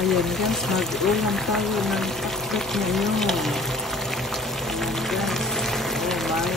Ayan guys, mag-ulam tayo ng pakit ngayon. Ayan guys. Ayan, may,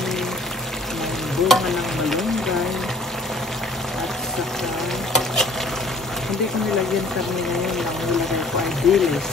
may bunga ng malunggay. At saka, hindi ko nilagyan karne ngayon. Ang nilagay ko ay dilis.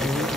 Ayan.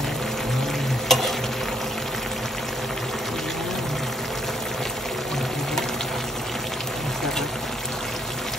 Masarap.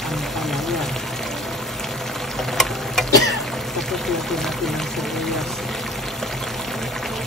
Ang palaya. Tapos lagyan natin ng sibuyas.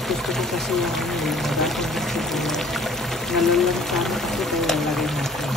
Gusto ko kasi yung ano yung dati ng sibuyas. Nalalantan ako kaya lalagyan natin.